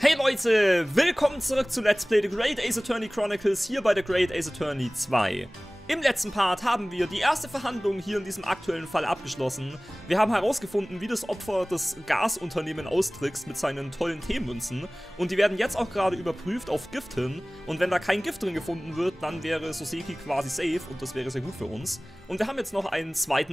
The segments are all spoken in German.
Hey Leute, willkommen zurück zu Let's Play The Great Ace Attorney Chronicles hier bei The Great Ace Attorney 2. Im letzten Part haben wir die erste Verhandlung hier in diesem aktuellen Fall abgeschlossen. Wir haben herausgefunden, wie das Opfer das Gasunternehmen austrickst mit seinen tollen Teemünzen. Und die werden jetzt auch gerade überprüft auf Gift hin. Und wenn da kein Gift drin gefunden wird, dann wäre Soseki quasi safe und das wäre sehr gut für uns. Und wir haben jetzt noch einen zweiten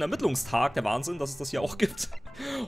Ermittlungstag, der Wahnsinn, dass es das hier auch gibt.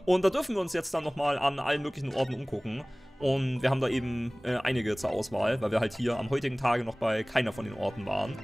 Und da dürfen wir uns jetzt dann nochmal an allen möglichen Orten umgucken. Und wir haben da eben äh, einige zur Auswahl, weil wir halt hier am heutigen Tage noch bei keiner von den Orten waren.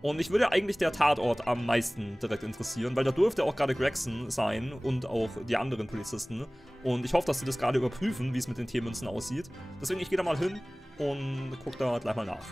Und mich würde eigentlich der Tatort am meisten direkt interessieren, weil da dürfte auch gerade Gregson sein und auch die anderen Polizisten. Und ich hoffe, dass sie das gerade überprüfen, wie es mit den Tiermünzen aussieht. Deswegen, ich gehe da mal hin und gucke da gleich mal nach.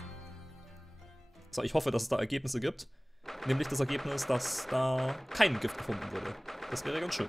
So, ich hoffe, dass es da Ergebnisse gibt. Nämlich das Ergebnis, dass da kein Gift gefunden wurde. Das wäre ganz schön.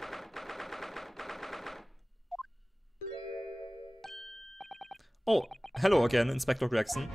Oh, hello again, Inspector Gregson.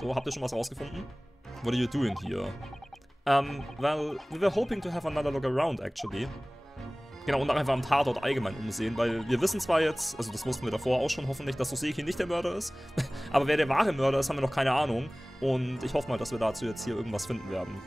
So, habt ihr schon was rausgefunden? What are you doing here? Um, well, we were hoping to have another look around, actually. Genau, und einfach am Tatort allgemein umsehen, weil wir wissen zwar jetzt, also das wussten wir davor auch schon hoffentlich, dass Soseki nicht der Mörder ist, aber wer der wahre Mörder ist, haben wir noch keine Ahnung. Und ich hoffe mal, dass wir dazu jetzt hier irgendwas finden werden.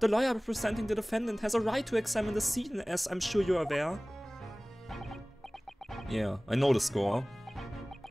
The lawyer representing the defendant has a right to examine the scene, as I'm sure you're aware. Yeah, I know the score.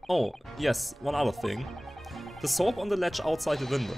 Oh, yes, one other thing. The soap on the ledge outside the window.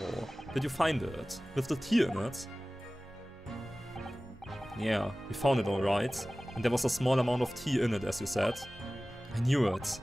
Did you find it? With the tea in it? Yeah, we found it alright. And there was a small amount of tea in it, as you said. I knew it.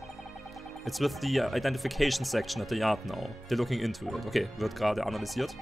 It's with the uh, identification section at the yard now. They're looking into it. Okay, wird gerade analysiert.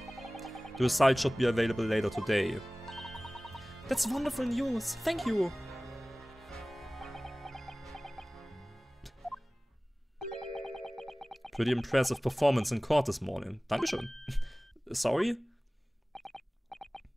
The result should be available later today. That's wonderful news. Thank you. Pretty impressive performance in court this morning. Dankeschön. Sorry?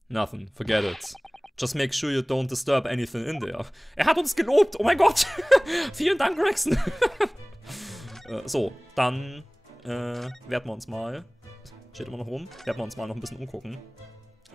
Nothing. Forget it. Just make sure you don't disturb anything in there. Er hat uns gelobt! Oh mein Gott! Vielen Dank, Gregson! äh, so, dann äh, werden wir uns mal... Steht immer noch rum. Werden wir uns mal noch ein bisschen umgucken.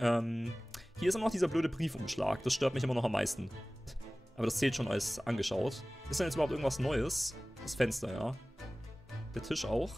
Ähm, hier ist immer noch dieser blöde Briefumschlag. Das stört mich immer noch am meisten. Aber das zählt schon als angeschaut. Ist denn jetzt überhaupt irgendwas Neues? Das Fenster, ja. Der Tisch auch.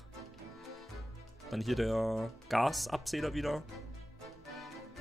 Dann hier der Gasabzähler wieder.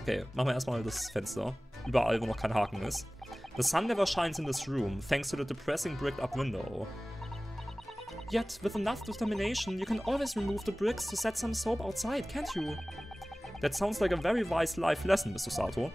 Okay, machen wir erstmal das Fenster. Überall, wo noch kein Haken ist. The sun never shines in this room, thanks to the depressing bricked up window. Yet, with enough determination, you can always remove the bricks to set some soap outside, can't you? That sounds like a very wise life lesson, Mr. Sato.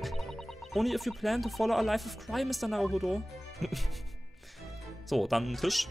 Only if you plan to follow a life of crime, Mr. Naruhodo. so, dann Tisch.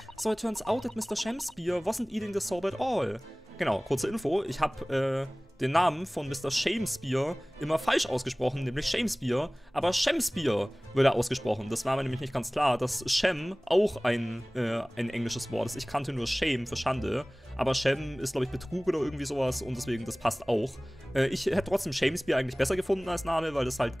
So it turns out that Mr. Shakespeare wasn't eating the soap at all. Genau, kurze Info. Ich habe äh, den Namen von Mr. Shamespeare immer falsch ausgesprochen, nämlich Shamespeare, aber Shemspeare wird er ausgesprochen. Das war mir nämlich nicht ganz klar, dass Shem auch ein, äh, ein englisches Wort ist. Ich kannte nur Shame für Schande, aber Shem ist, glaube ich, Betrug oder irgendwie sowas und deswegen, das passt auch. Äh, ich hätte trotzdem Shamespeare eigentlich besser gefunden als Name, weil das halt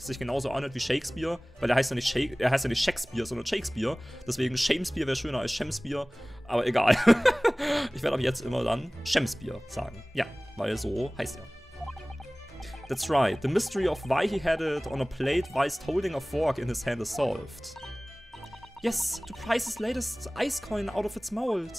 sich genauso anhört wie Shakespeare, weil er heißt ja nicht, Shake, er heißt ja nicht Shakespeare, sondern Shakespeare. Deswegen Shamespeare wäre schöner als Shemspeare, aber egal. ich werde ab jetzt immer dann Shemspeare sagen. Ja, weil so heißt er. That's right, the mystery of why he had it on a plate whilst holding a fork in his hand is solved. Yes, to prise his latest ice coin out of its mold.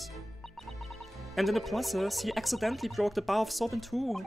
And in the process, he accidentally broke the bar of soap in two.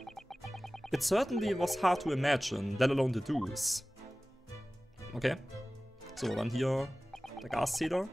It certainly was hard to imagine, let alone the deduce. Okay. So, dann hier der Gaszähler.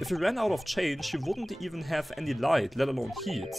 If you ran out of change, you wouldn't even have any light, let alone heat.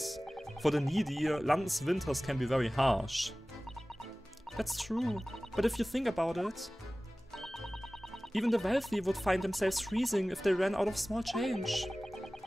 For the needy, uh, London's winters can be very harsh. That's true, but if you think about it, even the wealthy would find themselves freezing if they ran out of small change.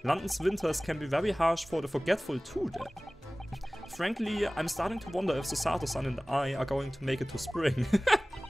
London's winters can be very harsh for the forgetful too then. Frankly, I'm starting to wonder if Susato-san and I are going to make it to spring.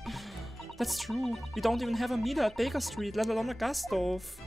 That's true, we don't even have a meter at Baker Street, let alone a gas stove.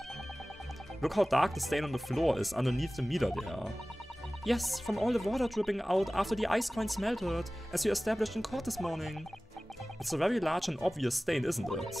Look how dark the stain on the floor is underneath the meter there. Yes, from all the water dripping out after the ice coins melted, as you established in court this morning. It's a very large and obvious stain, isn't it?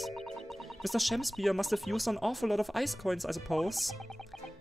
Mr. Shemspeare must have used an awful lot of ice coins, I suppose.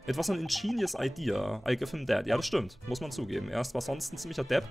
It was an ingenious idea. I give him that. Ja, das stimmt. Muss man zugeben. Er zwar sonst ein ziemlicher Depp,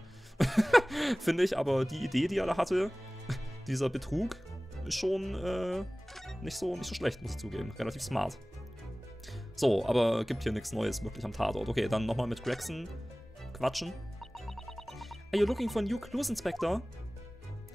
finde ich, aber die Idee, die er da hatte, dieser Betrug, ist schon äh, nicht, so, nicht so schlecht, muss ich zugeben. Relativ smart. So, aber gibt hier nichts Neues wirklich am Tatort. Okay, dann nochmal mit Gregson quatschen. Are you looking for a new Clues Inspector?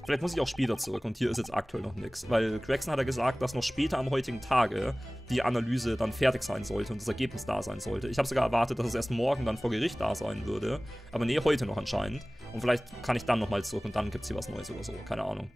Vielleicht muss ich auch später zurück und hier ist jetzt aktuell noch nichts. Weil Gregson hat ja gesagt, dass noch später am heutigen Tage die Analyse dann fertig sein sollte und das Ergebnis da sein sollte. Ich habe sogar erwartet, dass es erst morgen dann vor Gericht da sein würde. Aber nee, heute noch anscheinend. Und vielleicht kann ich dann nochmal zurück und dann gibt es hier was Neues oder so. Keine Ahnung.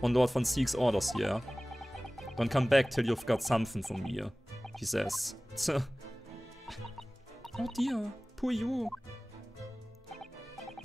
Und Lord von Seeks Orders hier. Don't come back till you've got something from me. He says. oh dear, poor you.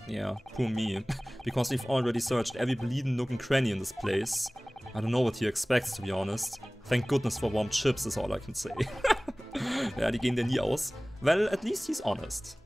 Yeah, poor me. because we've already searched every bleeding nook and cranny in this place. I don't know what he expects, to be honest. Thank goodness for warm chips is all I can say. ja, die gehen dir nie aus. Well, at least he's honest.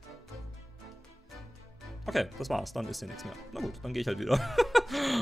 Okay, das war's. Dann ist hier nichts mehr. Na gut, dann gehe ich halt wieder.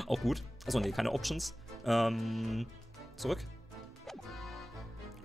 Auch gut. Achso, nee, keine Options. Ähm, zurück.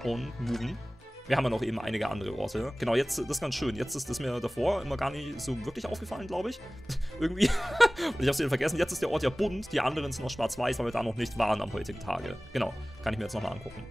Und moven. Wir haben ja noch eben einige andere Orte. Genau, jetzt, das ist ganz schön. Jetzt ist das mir davor immer gar nicht so wirklich aufgefallen, glaube ich. Irgendwie. Und ich hab's wieder vergessen. Jetzt ist der Ort ja bunt. Die anderen sind noch schwarz-weiß, weil wir da noch nicht waren am heutigen Tage. Genau. Kann ich mir jetzt nochmal angucken.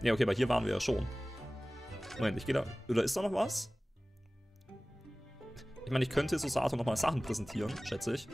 Ne, okay, aber hier waren wir ja schon. Moment, ich gehe da... Oder ist da noch was? Ich meine, ich könnte Susato nochmal Sachen präsentieren, schätze ich.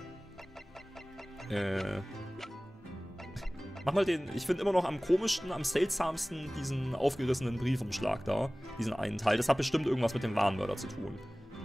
Äh... Mach mal den, ich finde immer noch am komischsten, am seltsamsten diesen aufgerissenen Briefumschlag da. Diesen einen Teil. Das hat bestimmt irgendwas mit dem Warenmörder zu tun.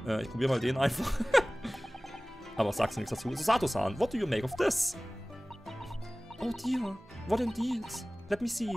Äh, ich probiere mal den einfach. Aber sagst du nichts dazu? Sato-san, what do you make of this? Oh dear, what indeed? Let me see.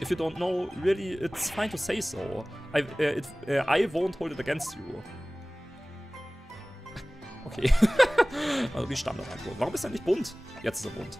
If you don't know, really, it's fine to say so. I, uh, it, uh, I won't hold it against you. Okay. also die Standardantwort. Warum ist er nicht bunt? Jetzt ist er bunt.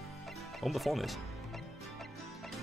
Warum davor nicht?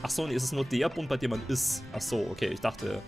Achso, nee, ist es nur der Bund, bei dem man ist. Achso, okay, ich dachte...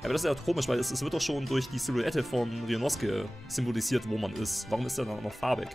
Ja, aber das ist ja komisch, weil es, es wird doch schon durch die Silhouette von Rionosuke symbolisiert, wo man ist. Warum ist der dann noch farbig?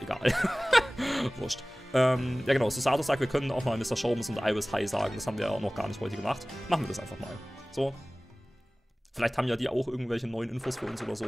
Egal. Wurscht. Ähm, ja genau, Susato sagt, wir können auch mal Mr. Sholmes und Iris Hi sagen. Das haben wir ja auch noch gar nicht heute gemacht. Machen wir das einfach mal. So, Vielleicht haben ja die auch irgendwelche neuen Infos für uns oder so.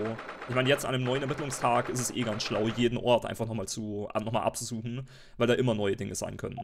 Ich meine, jetzt an einem neuen Ermittlungstag ist es eh ganz schlau, jeden Ort einfach nochmal noch abzusuchen, weil da immer neue Dinge sein könnten.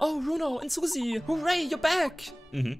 Oh, Runo and Susie! Hooray, you're back! Mhm.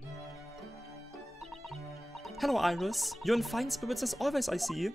Hello, Iris. You're in fine spirits as always, I see.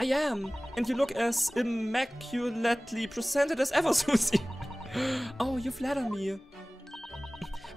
I am, and you look as immaculately presented as ever, Susie. oh, you flatter me.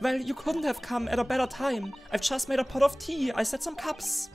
Well, you couldn't have come at a better time. I've just made a pot of tea. I set some cups.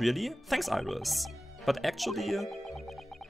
Really? Thanks, Iris. But actually,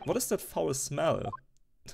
what is that foul smell?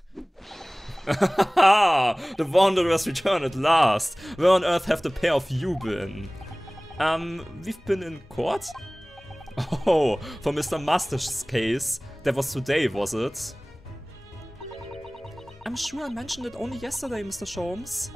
the Wanderers return at last. Where on earth have the pair of you been? Um, we've been in court? Oh, for Mr. Mustache's case. That was today, was it? I'm sure I mentioned it only yesterday, Mr. Sholmes.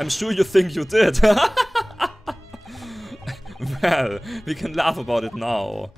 I'm sure you think you did. well, we can laugh about it now.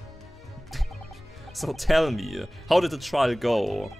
so tell me, how did the trial go?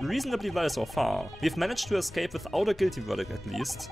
Reasonably well so far. We've managed to escape without a guilty verdict at least.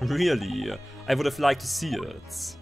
Really? I would have liked to see it.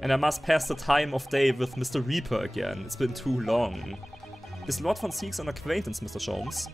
And I must pass the time of day with Mr. Reaper again. It's been too long. Is Lord von Seeks an acquaintance, Mr. Sholmes?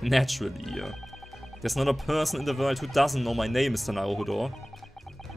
Naturally. There's not a person in the world who doesn't know my name, Mr. Naruhodo.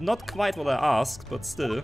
Not quite what I asked, but still.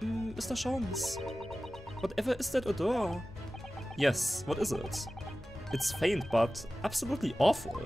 Mm, Mr. Sholmes. Whatever is that odor? Yes, what is it? It's faint, but absolutely awful.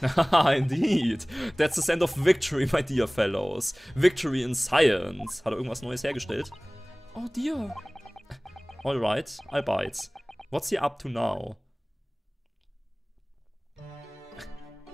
Haha, indeed. That's the scent of victory, my dear fellows. Victory in science. Hat er irgendwas Neues hergestellt? Oh dear. Alright, I'll bite. What's he up to now?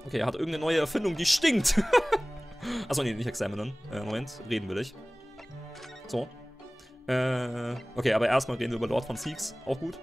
Okay, er hat irgendeine neue Erfindung, die stinkt. Achso, nee, nicht examinen. Äh, Moment, reden will ich. So. Äh, okay, aber erstmal reden wir über Lord von Seeks. Auch gut.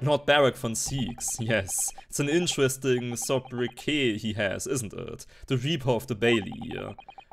Lord Barrack von Seeks, yes. It's an interesting sobriquet he has, isn't it? The Reaper of the Bailey.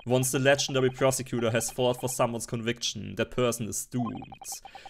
Once the legendary prosecutor has fought for someone's conviction, that person is doomed.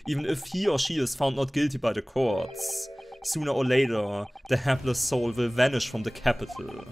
Even if he or she is found not guilty by the courts. Sooner or later, the hapless soul will vanish from the capital.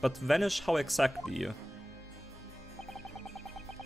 But vanish how exactly?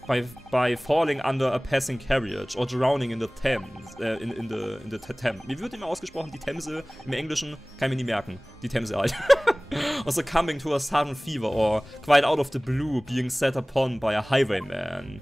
by, by falling under a passing carriage or drowning in the Thames, äh, in, in the, in the Thames. Wie wird immer ausgesprochen? Die Themse im Englischen? Kann ich mir nie merken. Die Themse halt. or succumbing to a sudden fever or quite out of the blue being set upon by a highwayman.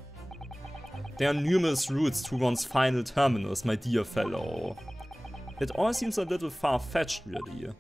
There are numerous routes to one's final terminus, my dear fellow. It all seems a little far-fetched, really.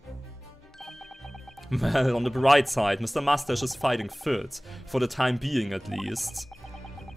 Well, on the bright side, Mr. Mustache is fighting fit, for the time being at least.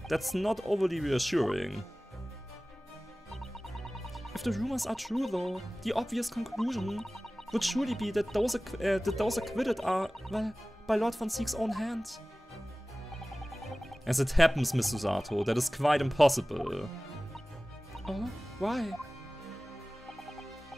That's not overly reassuring. If the rumors are true though, the obvious conclusion would surely be that those, uh, that those acquitted are, well, by Lord von Sieg's own hand. As it happens, Miss Susato, that is quite impossible. Oh, why?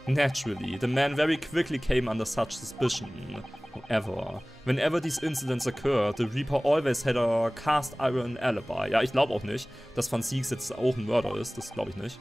Naturally, the man very quickly came under such suspicion. However, whenever these incidents occurred, the Reaper always had a cast iron alibi. Ja, ich glaube auch nicht, dass Van Siegs jetzt auch ein Mörder ist. Das glaube ich nicht.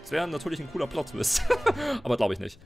Das wäre natürlich ein cooler Plot-Twist. Aber glaube ich nicht.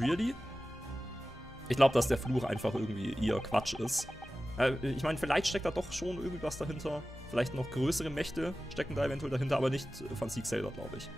Really? Ich glaube, dass der Fluch einfach irgendwie eher Quatsch ist. Ich meine, vielleicht steckt da doch schon irgendwas dahinter. Vielleicht noch größere Mächte stecken da eventuell dahinter, aber nicht Van Sieg selber, glaube ich.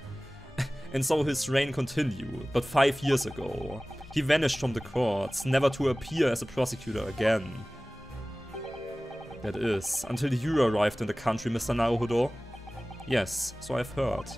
And so his reign continued, but five years ago. He vanished from the courts, never to appear as a prosecutor again. That is, until you arrived in the country, Mr. Naruhodo. Yes, so I've heard.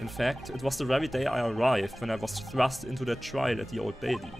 In fact, it was the very day I arrived when I was thrust into that trial at the Old Bailey.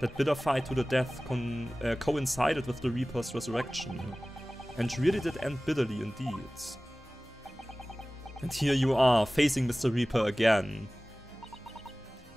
That bitter fight to the death uh, coincided with the Reaper's resurrection, and really did end bitterly indeed. And here you are, facing Mr. Reaper again.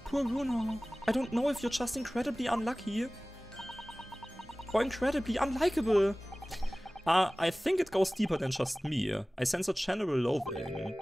Poor Runo, I don't know if you're just incredibly unlucky or incredibly unlikable. Uh, I think it goes deeper than just me. I sense a general loathing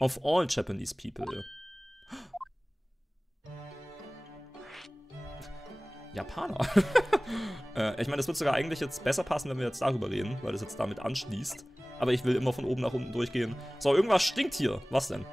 of all Japanese people. Japaner. äh, ich meine, das wird sogar eigentlich jetzt besser passen, wenn wir jetzt darüber reden, weil das jetzt damit anschließt. Aber ich will immer von oben nach unten durchgehen. So, irgendwas stinkt hier. Was denn?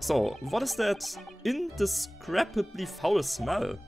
So, what is that indescribably foul smell?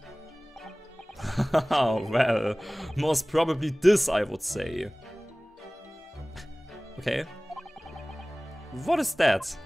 well, most probably this, I would say. Okay. What is that?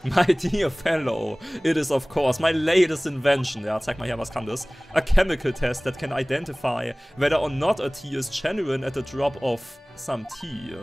My dear fellow, it is of course my latest invention. Ja, zeig mal her, was kann das? A chemical test that can identify whether or not a tea is genuine at the drop of some tea.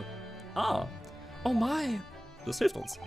Ah. Oh my. Das hilft uns.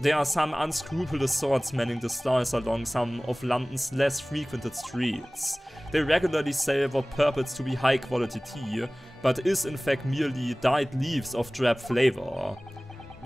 There are some unscrupulous sorts manning the stars along some of London's less frequented streets. They regularly sell what purports to be high quality tea, but is in fact merely dyed leaves of drab flavor.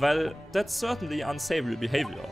Well, that's certainly unsavory behavior.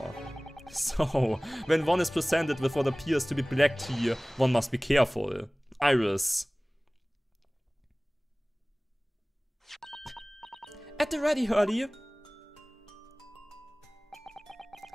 So, when one is presented with what appears to be black tea, one must be careful. Iris. At the ready, Hurley.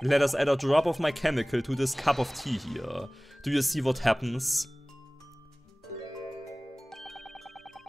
Let us add a drop of my chemical to this cup of tea here. Do you see what happens?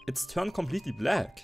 It's turned completely black.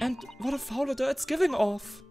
And what a foul odor it's giving off!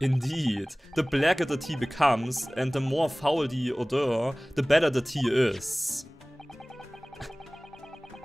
Indeed, the blacker the tea becomes and the more foul the odor, the better the tea is.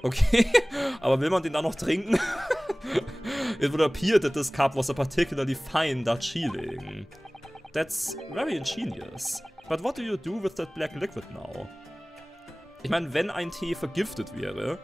Okay, aber will man den dann noch trinken? it would appear that this cup was a particularly fine Darjeeling. That's very ingenious. But what do you do with that black liquid now? Ich meine, wenn ein Tee vergiftet wäre,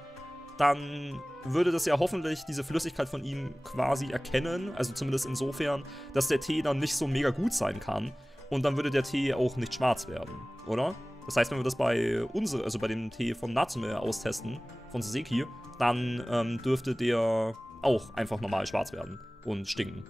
dann würde das ja hoffentlich diese Flüssigkeit von ihm quasi erkennen. Also zumindest insofern, dass der Tee dann nicht so mega gut sein kann. Und dann würde der Tee auch nicht schwarz werden, oder? Das heißt, wenn wir das bei unsere, also bei dem Tee von Natsume austesten, von Saseki, dann ähm, dürfte der auch einfach normal schwarz werden und stinken.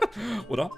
oder?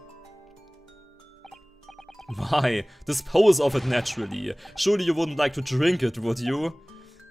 Why? Dispose of it naturally. Surely you wouldn't like to drink it, would you?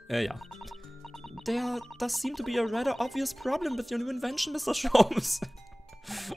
Äh, ja. There does seem to be a rather obvious problem with your new invention, Mr. Sholmes.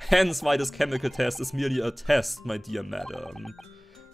Hence why this chemical test is merely a test, my dear madam.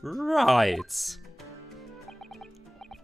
Right.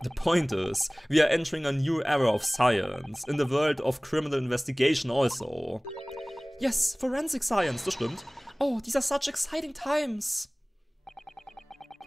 The point is, we are entering a new era of science, in the world of criminal investigation also. Yes, forensic science, das stimmt. Oh, these are such exciting times.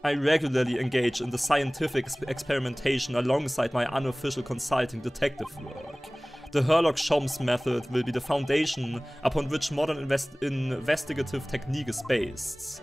I regularly engage in the scientific experimentation alongside my unofficial consulting detective work. The Herlock-Sholmes method will be the foundation upon which modern invest investigative technique is based.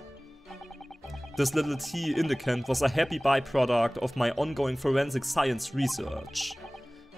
This little T indicant was a happy byproduct of my ongoing forensic science research.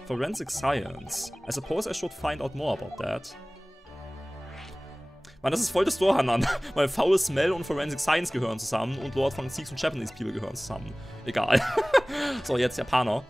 Forensic science? I suppose I should find out more about that. Mann, das ist voll das Durcheinander, weil Foul Smell und Forensic Science gehören zusammen und Lord von Seeks und Japanese People gehören zusammen. Egal. so, jetzt Japaner.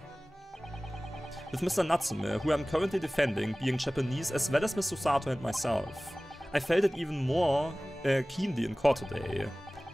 With Mr. Natsume, who I'm currently defending, being Japanese as well as Mr. Sato and myself. I felt it even more uh, keenly in court today.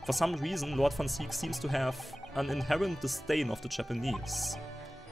For some reason, Lord von Seek seems to have an inherent disdain of the Japanese.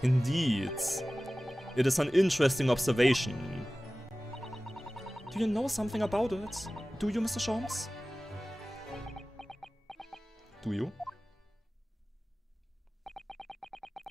Indeed. It is an interesting observation. Do you know something about it? Do you, Mr. Sholmes? Do you?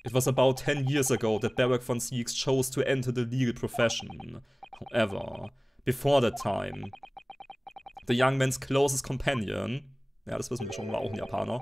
It was about 10 years ago that Barack von Seeks chose to enter the legal profession. However, before that time, the young man's closest companion, ja, das wissen wir schon, war auch ein Japaner,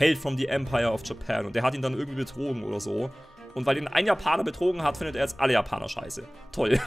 hailed from the Empire of Japan und der hat ihn dann irgendwie betrogen oder so. Und weil ihn ein Japaner betrogen hat, findet er jetzt alle Japaner scheiße. Toll.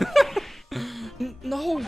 no.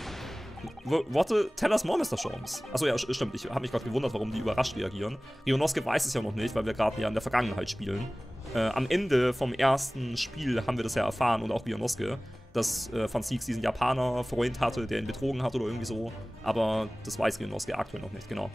Worte, tell us more, Mr. Sholmes. Achso, ja, stimmt. Ich habe mich gerade gewundert, warum die überrascht reagieren. Rionoske weiß es ja noch nicht, weil wir gerade ja in der Vergangenheit spielen. Äh, am Ende vom ersten Spiel haben wir das ja erfahren und auch Rionoske, dass äh, Van Siegs diesen Japaner-Freund hatte, der ihn betrogen hat oder irgendwie so. Aber das weiß Rionoske aktuell noch nicht, genau.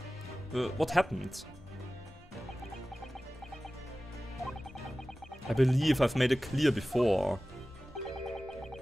Uh, what happened? I believe I've made it clear before.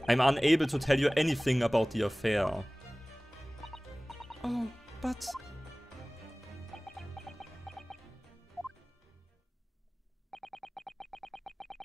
I'm unable to tell you anything about the affair. Oh, but...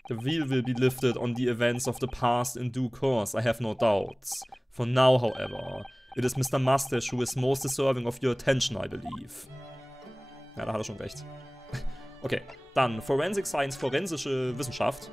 The veil will be lifted on the events of the past in due course, I have no doubts. For now, however, it is Mr. Mustache who is most deserving of your attention, I believe. Ja, da hat er schon recht. okay, dann Forensic Science, forensische Wissenschaft.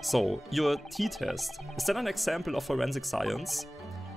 So, your T-Test. Is that an example of forensic science?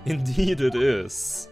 Indeed it is.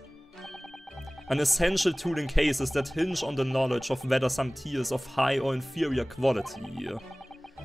An essential tool in cases that hinge on the knowledge of whether some tea is of high or inferior quality.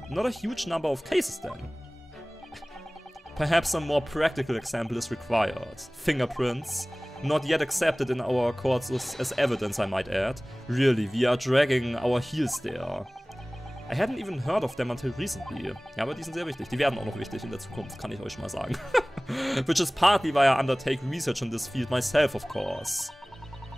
Not a huge number of cases then. Perhaps a more practical example is required. Fingerprints. Not yet accepted in our courts as, evidence, I might add. Really, we are dragging our heels there. I hadn't even heard of them until recently. Ja, aber die sind sehr wichtig. Die werden auch noch wichtig in der Zukunft, kann ich euch mal sagen. Which is partly why I undertake research in this field myself, of course.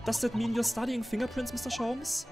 Does that mean you're studying fingerprints, Mr. Sholmes?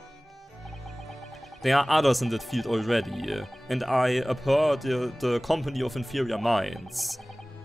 There are others in that field already, eh? and I abhor the, the company of inferior minds.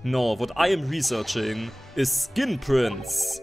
No, what I am researching is skin prints.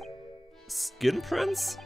Skin prints?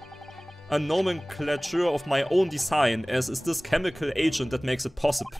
A nomenclature of my own design, as is this chemical agent that makes it possible.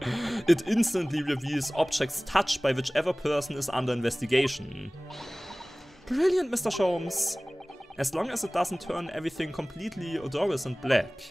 it instantly reveals objects touched by whichever person is under investigation. Brilliant, Mr. Sholmes! As long as it doesn't turn everything completely odorous and black.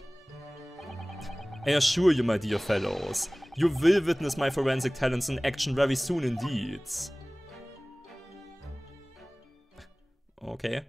I assure you, my dear fellows, you will witness my forensic talents in action very soon indeed. Okay.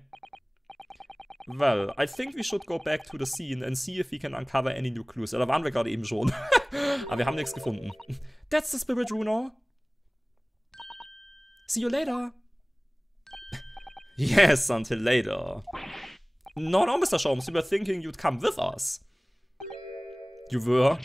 Well, I think we should go back to the scene and see if we can uncover any new clues. Ja, da waren wir gerade eben schon. Aber wir haben nichts gefunden. That's the spirit, Runo. See you later. Yes, until later. No, no, Mr. Sholmes, we were thinking you'd come with us. You were?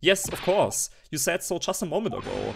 Yes, of course. You said so just a moment ago.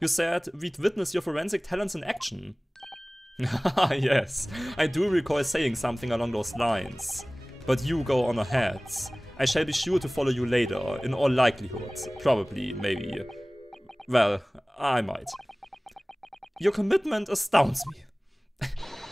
You said we'd witness your forensic talents in action. yes, I do recall saying something along those lines. But you go on ahead. I shall be sure to follow you later, in all likelihood. Probably, maybe. Well, I might. Your commitment astounds me.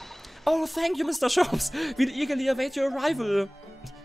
oh, thank you, Mr. Sholmes. We'll eagerly await your arrival.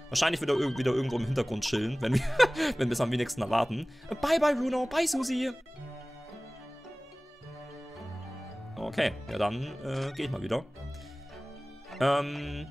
Wahrscheinlich wieder, wieder irgendwo im Hintergrund chillen, wenn wir, wenn wir es am wenigsten erwarten. Bye, bye, Bruno. Bye, Susi. Okay, ja dann äh, gehe ich mal wieder. Ähm,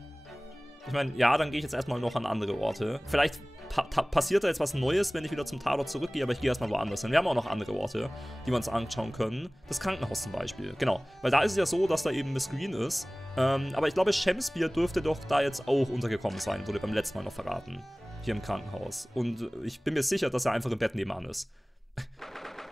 ich meine, ja, dann gehe ich jetzt erstmal noch an andere Orte. Vielleicht pa passiert da jetzt was Neues, wenn ich wieder zum Tatort zurückgehe, aber ich gehe erstmal woanders hin. Wir haben auch noch andere Orte, die wir uns anschauen können. Das Krankenhaus zum Beispiel, genau. Weil da ist es ja so, dass da eben Miss Green ist. Ähm, aber ich glaube, Shemspeare dürfte doch da jetzt auch untergekommen sein, wurde beim letzten Mal noch verraten. Hier im Krankenhaus. Und ich bin mir sicher, dass er einfach im Bett nebenan ist.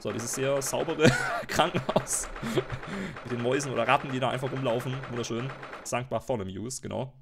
So, dieses sehr saubere Krankenhaus. Mit den Mäusen oder Ratten, die da einfach rumlaufen. Wunderschön. St. Bartholomews, genau.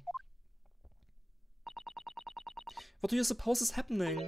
What do you suppose is happening?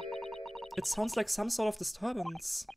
It sounds like some sort of disturbance.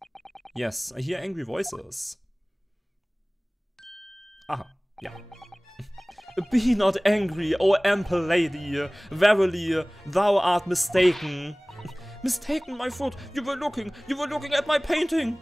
Yes, I hear angry voices. Aha, yeah. Be not angry, O ample lady. Verily, thou art mistaken. Mistaken, my foot. You were looking, you were looking at my painting.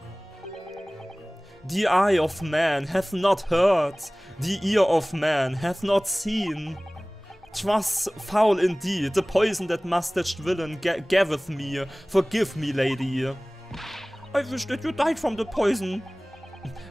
The eye of man hath not heard, the ear of man hath not seen. Twas foul indeed, the poison that mustached villain ga gaveth me. Forgive me, lady. I wish that you died from the poison.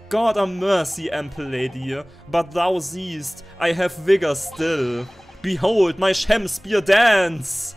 God a mercy, ample lady, but thou seest, I have vigor still. Behold my sham spear dance!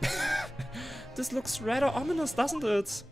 this looks rather ominous, doesn't it?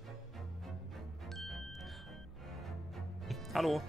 Hallo.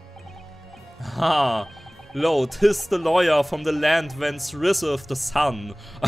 Ha! Lo, tis the lawyer from the land whence riseth the sun.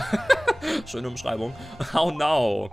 Schöne Umschreibung. How now?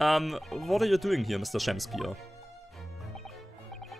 Um, what are you doing here, Mr. Shamspear?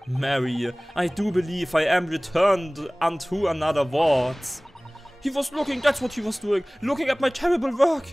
Mary, I do believe I am returned unto another ward. He was looking, that's what he was doing, looking at my terrible work.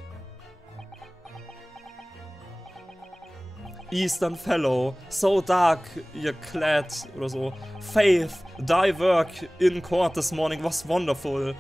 Eastern Fellow, so dark you're clad, oder so. Faith, thy work in court this morning was wonderful.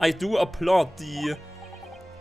I do applaud thee.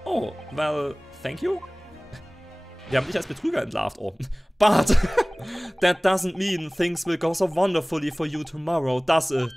Oh, well, thank you. Wir haben dich als Betrüger entlarvt. Oh. But that doesn't mean things will go so wonderfully for you tomorrow, does it?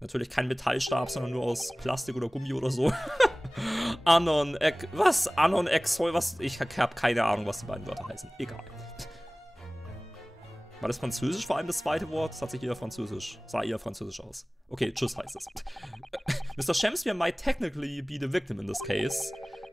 Natürlich kein Metallstab, sondern nur aus Plastik oder Gummi oder so. Anon, Ek, was? Anon, Exol, was? Ich habe keine Ahnung, was die beiden Wörter heißen. Egal. War das Französisch vor allem das zweite Wort? Das hat sich eher Französisch, sah eher Französisch aus. Okay, tschüss heißt es. Mr. Shemspeare might technically be the victim in this case,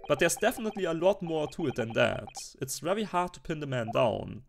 but there's definitely a lot more to it than that. It's very hard to pin the man down.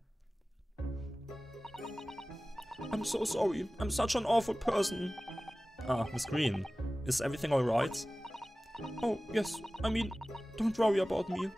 I'm so sorry. I'm such an awful person. Ah, Miss Green. Is everything alright? Oh, yes. I mean, don't worry about me.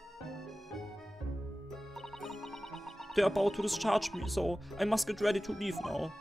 They're about to discharge me, so I must get ready to leave now.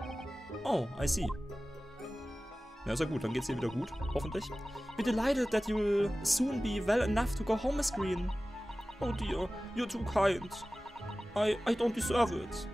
Oh, I see. Ja, ist ja gut, dann geht's dir wieder gut, hoffentlich. We're delighted that you will soon be well enough to go home, Miss Green. Oh dear, you're too kind. I, I don't deserve it.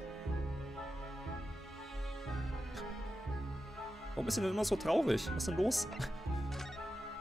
Warum ist sie denn immer so traurig? Was ist denn los?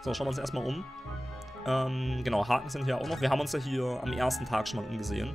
so, schauen wir uns erstmal um. Ähm, genau, Haken sind hier auch noch. Wir haben uns ja hier am ersten Tag schon mal umgesehen.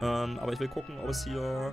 Ähm, aber ich will gucken, ob es hier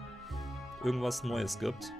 irgendwas Neues gibt.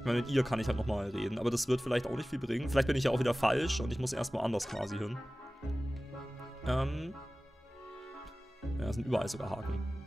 Ich meine, mit ihr kann ich halt nochmal reden, aber das wird vielleicht auch nicht viel bringen. Vielleicht bin ich ja auch wieder falsch und ich muss erstmal anders quasi hin. Ähm. Ja, es sind überall sogar Haken.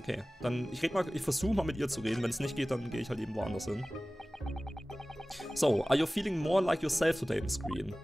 Okay, dann ich red mal, ich versuche mal mit ihr zu reden. Wenn es nicht geht, dann gehe ich halt eben woanders hin. So, are you feeling more like yourself today, Miss Green?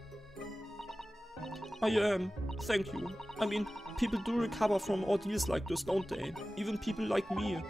I am. Thank you. I mean, people do recover from ordeals like this, don't they? Even people like me.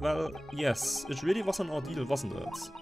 Well, yes, it really was an ordeal, wasn't it?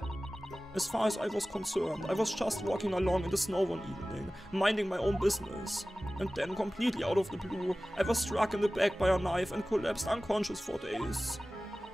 As far as I was concerned, I was just walking along in the snow one evening, minding my own business. And then, completely out of the blue, I was struck in the back by a knife and collapsed unconscious for days.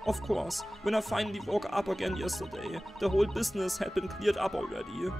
Of course, when I finally woke up again yesterday, the whole business had been cleared up already.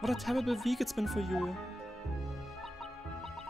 What a terrible week it's been for you.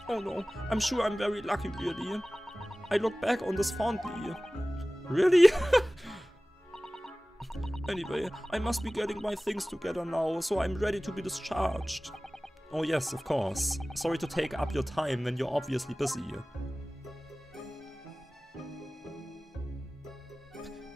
Oh no, I'm sure I'm very lucky really. I look back on this fondly. Really? anyway, I must be getting my things together now, so I'm ready to be discharged. Oh yes, of course. Sorry to take up your time when you're obviously busy.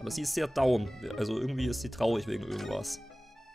Aber sie ist sehr down. Also irgendwie ist sie traurig wegen irgendwas.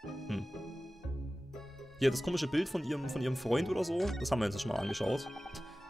Hm. Hier, das komische Bild von ihrem, von ihrem Freund oder so, das haben wir uns schon mal angeschaut.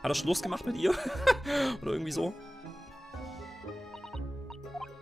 Hat er Schluss gemacht mit ihr? oder irgendwie so?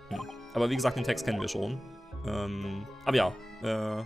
Hm. Aber wie gesagt, den Text kennen wir schon. Ähm, aber ja, äh,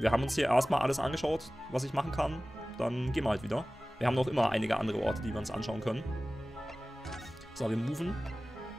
wir haben uns hier erstmal alles angeschaut, was ich machen kann. Dann gehen wir halt wieder. Wir haben noch immer einige andere Orte, die wir uns anschauen können. So, wir moven.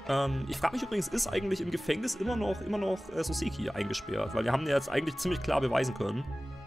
Ähm, ich frage mich übrigens, ist eigentlich im Gefängnis immer noch, immer noch äh, Soseki eingesperrt? Weil wir haben ja jetzt eigentlich ziemlich klar beweisen können.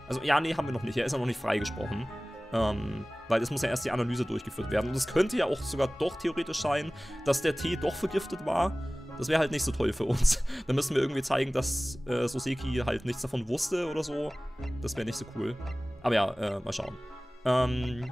Also, ja, nee, haben wir noch nicht. Er ist ja noch nicht freigesprochen. Ähm, weil es muss ja erst die Analyse durchgeführt werden. Und es könnte ja auch sogar doch theoretisch sein, dass der Tee doch vergiftet war. Das wäre halt nicht so toll für uns. Dann müssen wir irgendwie zeigen, dass äh, Soseki halt nichts davon wusste oder so. Das wäre nicht so cool. Aber ja, äh, mal schauen. Ähm,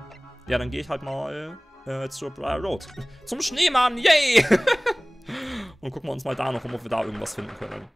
ja, dann gehe ich halt mal äh, zur Briar Road. Zum Schneemann, yay! Und gucken wir uns mal da noch um, ob wir da irgendwas finden können.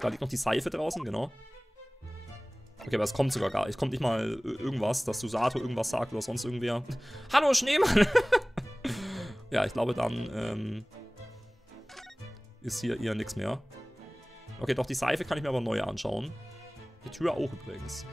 Da liegt noch die Seife draußen, genau. Okay, aber es kommt sogar gar. Es kommt nicht mal irgendwas, dass Susato irgendwas sagt oder sonst irgendwer. Hallo, Schneemann! ja, ich glaube dann ähm, ist hier eher nichts mehr. Okay, doch, die Seife kann ich mir aber neu anschauen. Die Tür auch übrigens.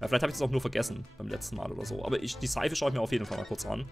Ja, vielleicht habe ich das auch nur vergessen beim letzten Mal oder so. Aber ich, die Seife schaue ich mir auf jeden Fall mal kurz an.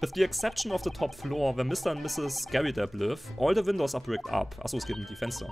With the exception of the top floor, where Mr. and Mrs. Gary Depp live, all the windows are bricked up. Achso, es geht um die Fenster.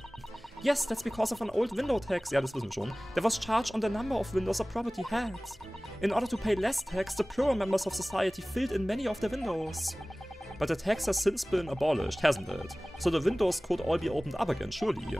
Yes, that's because of an old window tax. Ja, das wissen wir schon. There was charged on the number of windows a property had. In order to pay less tax, the poorer members of society filled in many of their windows. But the tax has since been abolished, hasn't it? So the windows could all be opened up again, surely.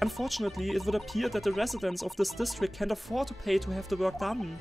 Unfortunately, it would appear that the residents of this district can't afford to pay to have the work done.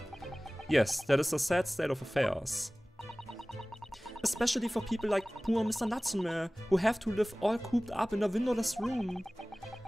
Yes, that is a sad state of affairs. Especially for people like poor Mr. Natsume, who have to live all cooped up in a windowless room.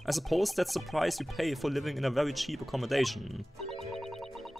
I suppose that's the price you pay for living in a very cheap accommodation.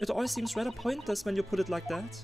It all seems rather pointless when you put it like that.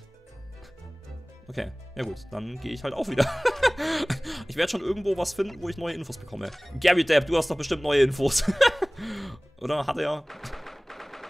Okay, ja gut, dann gehe ich halt auch wieder. ich werde schon irgendwo was finden, wo ich neue Infos bekomme. Gary Depp, du hast doch bestimmt neue Infos. Oder hat er...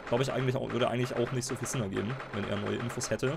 Glaube ich eigentlich auch, würde eigentlich auch nicht so viel Sinn ergeben, wenn er neue Infos hätte.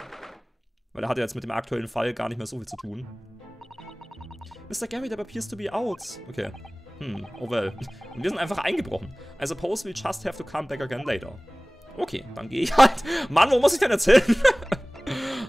Weil er hat ja jetzt mit dem aktuellen Fall gar nicht mehr so viel zu tun. Mr. Gary Depp appears to be out. Okay. Hm, oh well. Und wir sind einfach eingebrochen. I suppose we'll just have to come back again later. Okay, dann gehe ich halt. Mann, wo muss ich denn erzählen?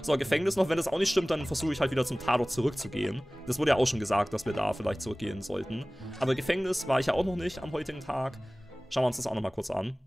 So, Gefängnis noch. Wenn das auch nicht stimmt, dann versuche ich halt wieder zum Tatort zurückzugehen. Das wurde ja auch schon gesagt, dass wir da vielleicht zurückgehen sollten. Aber Gefängnis war ich ja auch noch nicht am heutigen Tag. Schauen wir uns das auch nochmal kurz an.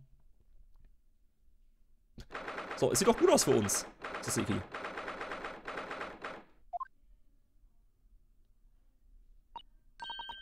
So, es sieht doch gut aus für uns, Suzuki.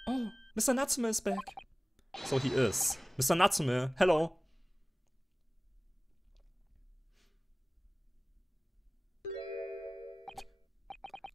Oh, Mr. Natsume is back. So he is. Mr. Natsume, hello.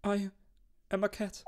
I am a cat.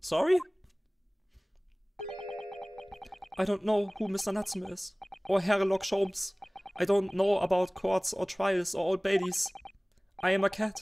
Sorry? I don't know who Mr. Natsume is. Or Herlock Sholmes. I don't know about courts or trials or old ladies. I am a cat.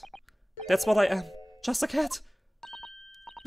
That's what I am. Just a cat.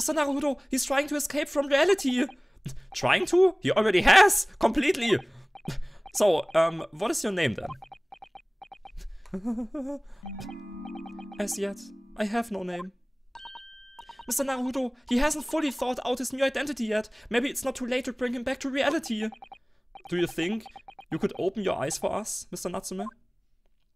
Mr. Naruto, he's trying to escape from reality. trying to? He already has! Completely! So, um, what is your name then? As yet, I have no name. Mr. Naruto, he hasn't fully thought out his new identity yet. Maybe it's not too late to bring him back to reality. Do you think you could open your eyes for us, Mr. Natsume?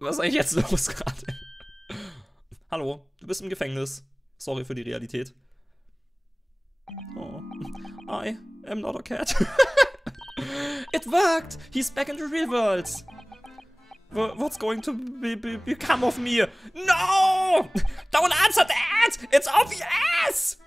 Was ist eigentlich jetzt los gerade? Hallo, du bist im Gefängnis. Sorry für die Realität. Oh. I am not a cat. It worked! He's back in the real world! What's going to be, be, become of me? No! Don't answer that! It's obvious!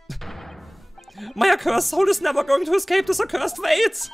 My accursed soul is never going to escape this accursed fate!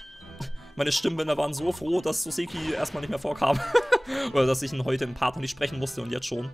Meine Stimmbänder waren so froh, dass Suseki erstmal nicht mehr vorkam. Oder dass ich ihn heute im Partner nicht sprechen musste und jetzt schon.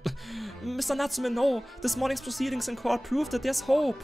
Mr. Natsume, no. This morning's proceedings in court prove that there's hope.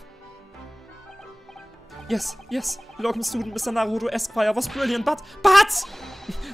Yes, yes, Locum student Mr. Naruto Esquire was brilliant, but, but,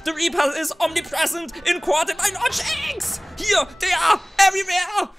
the Reaper is omnipresent in court in my notchings! Here, they are, everywhere!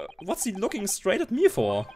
Uh, what's he looking straight at me for?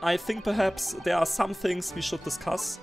I think perhaps there are some things we should discuss.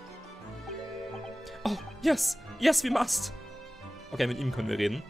Oh, yes, yes, we must. Okay, mit ihm können wir reden.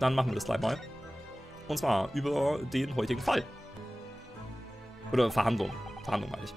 Dann machen wir das gleich mal. Und zwar über den heutigen Fall. Oder Verhandlung. Verhandlung meine ich.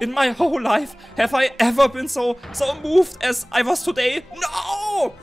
In my whole life, have I ever been so, so moved as I was today? No!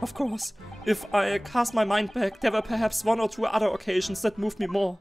Of course, if I cast my mind back, there were perhaps one or two other occasions that moved me more.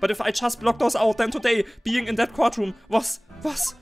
But if I just block those out, then today, being in that courtroom was, was...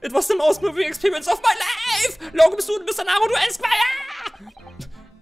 It was the most moving experience of my life! Logan Student, Mr. Naruto Esquire!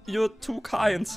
You're too kind.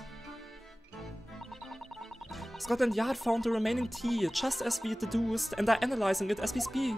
Scotland Yard found the remaining tea, just as we deduced, and are analyzing it as we speak.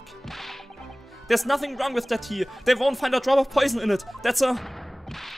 There's nothing wrong with that tea. They won't find a drop of poison in it. That's a...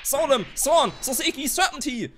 Solemn, Sorn, Soseki, certainty!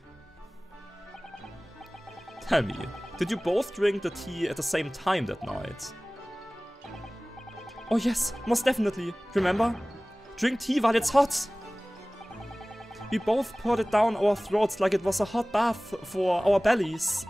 Tell me, did you both drink the tea at the same time that night? Oh yes, most definitely. Remember? Drink tea while it's hot. We both poured it down our throats like it was a hot bath for our bellies.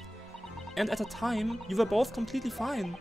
And at the time, you were both completely fine.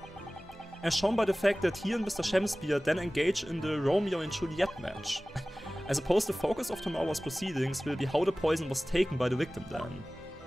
As shown by the fact that he and Mr. Shemspeare then engage in the Romeo and Juliet match. I suppose the focus of tomorrow's proceedings will be how the poison was taken by the victim then.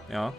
Ja.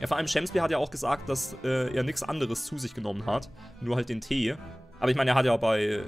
Ja, vor allem Shemspeare hat ja auch gesagt, dass äh, er nichts anderes zu sich genommen hat, nur halt den Tee. Aber ich meine, er hat ja bei...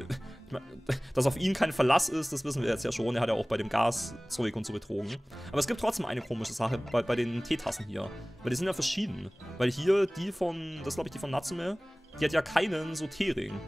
dass auf ihn kein Verlass ist, das wissen wir jetzt ja schon. Er hat ja auch bei dem Gaszeug und so betrogen. Aber es gibt trotzdem eine komische Sache bei, bei den Teetassen hier. Weil die sind ja verschieden. Weil hier die von... Das glaube ich die von Natsume. Die hat ja keinen so Teering.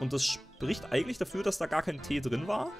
Und das spricht eigentlich dafür, dass da gar kein Tee drin war.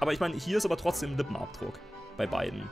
Aber ich meine, hier ist aber trotzdem Lippenabdruck. Bei beiden.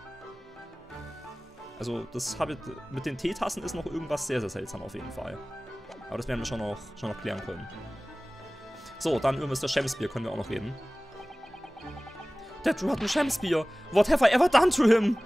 Also, das habe mit den Teetassen ist noch irgendwas sehr, sehr seltsam auf jeden Fall. Aber das werden wir schon noch, schon noch klären können. So, dann über Mr. Shemspeare können wir auch noch reden. That rotten Shemspeare! What have I ever done to him?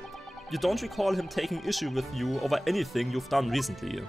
You don't recall him taking issue with you over anything you've done recently.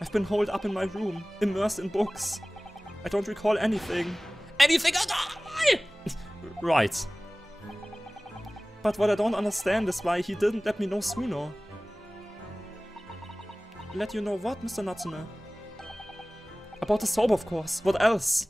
I've been holed up in my room, immersed in books. I don't recall anything. Anything at all! right. But what I don't understand is why he didn't let me know sooner. Let you know what, Mr. Natsume? About the soap, of course. What else?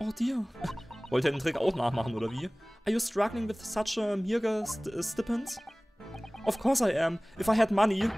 Oh dear. Wollt ihr den Trick auch nachmachen, oder wie? Are you struggling with such a meager st uh, stipend? Of course I am. If I had money,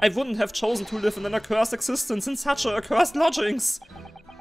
I wouldn't have chosen to live in an accursed existence in such a accursed lodgings.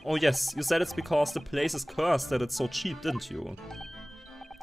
Oh yes, you said it's because the place is cursed that it's so cheap, didn't you?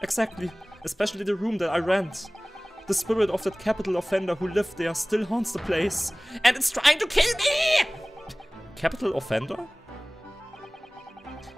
Exactly. Especially the room that I rent. The spirit of that capital offender who lived there still haunts the place. And it's trying to kill me! Capital offender?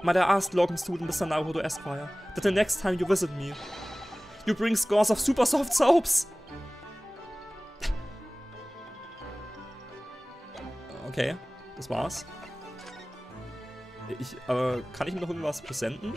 Might I ask, Logan student Mr. Naruto Esquire, that the next time you visit me, you bring scores of super soft soaps? Okay, das war's. Ich, äh, kann ich ihm noch irgendwas präsenten?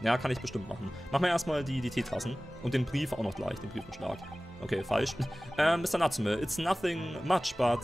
Ja, kann ich bestimmt machen. Machen wir erstmal die, die Teetassen. Und den Brief auch noch gleich, den Briefumschlag. Okay, falsch. äh, Mr. Natsume, it's nothing much, but...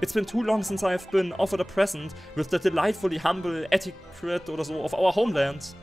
It's been too long since I've been offered a present with the delightfully humble etiquette oder so of our homeland.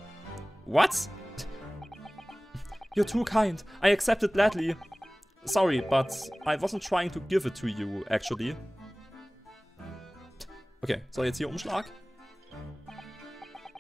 What? You're too kind. I accept it gladly. Sorry, but I wasn't trying to give it to you, actually. Okay, so jetzt hier Umschlag.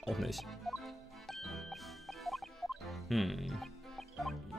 Auch nicht. Hm.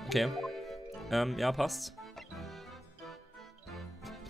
Okay. Ähm, ja, passt.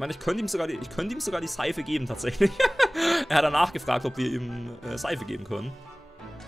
Ich meine, ich könnte ihm sogar die, ihm sogar die Seife geben, tatsächlich. er hat danach gefragt, ob wir ihm äh, Seife geben können.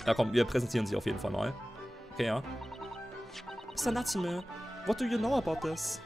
Ja, komm, wir präsentieren sie auf jeden Fall mal. Okay, ja. Mr. Natsume, what do you know about this?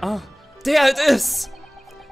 Ah, there it is!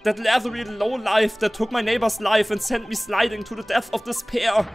That leathery lowlife that took my neighbor's life and sent me sliding to the depth of despair.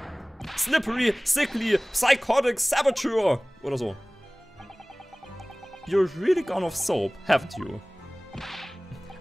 Slippery, sickly, psychotic saboteur. Oder so. You've really gone off soap, haven't you?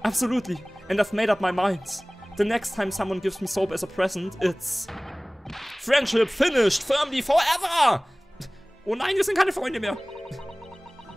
Absolutely. And I've made up my mind. The next time someone gives me soap as a present, it's... Friendship finished, firmly, forever! Oh nein, wir sind keine Freunde mehr.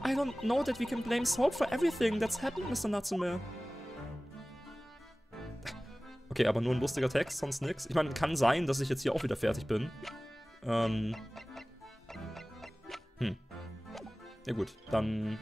I don't know that we can blame soap for everything that's happened, Mr. Natsume. Okay, aber nur ein lustiger Text, sonst nix. Ich meine, kann sein, dass ich jetzt hier auch wieder fertig bin. Ähm. Hm. Ja gut, dann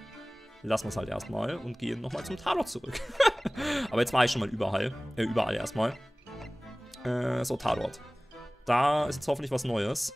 lassen wir es halt erstmal und gehen nochmal zum Tatort zurück. aber jetzt war ich schon mal überall. Äh, überall erstmal. Äh, so, Tatort. Da ist jetzt hoffentlich was Neues.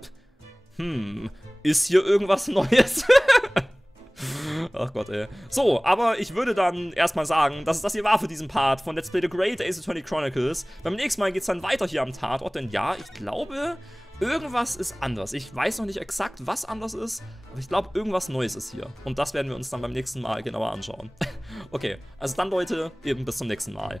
Hm, ist hier irgendwas Neues? Ach Gott, ey. So, aber ich würde dann erstmal sagen, dass es das hier war für diesen Part von Let's Play The Great Ace Attorney Chronicles. Beim nächsten Mal geht es dann weiter hier am Tatort, denn ja, ich glaube, irgendwas ist anders. Ich weiß noch nicht exakt, was anders ist, aber ich glaube, irgendwas Neues ist hier. Und das werden wir uns dann beim nächsten Mal genauer anschauen. okay, also dann Leute, eben bis zum nächsten Mal.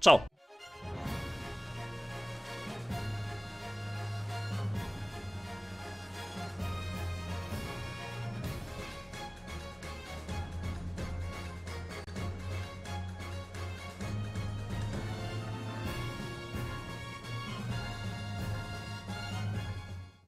Ciao.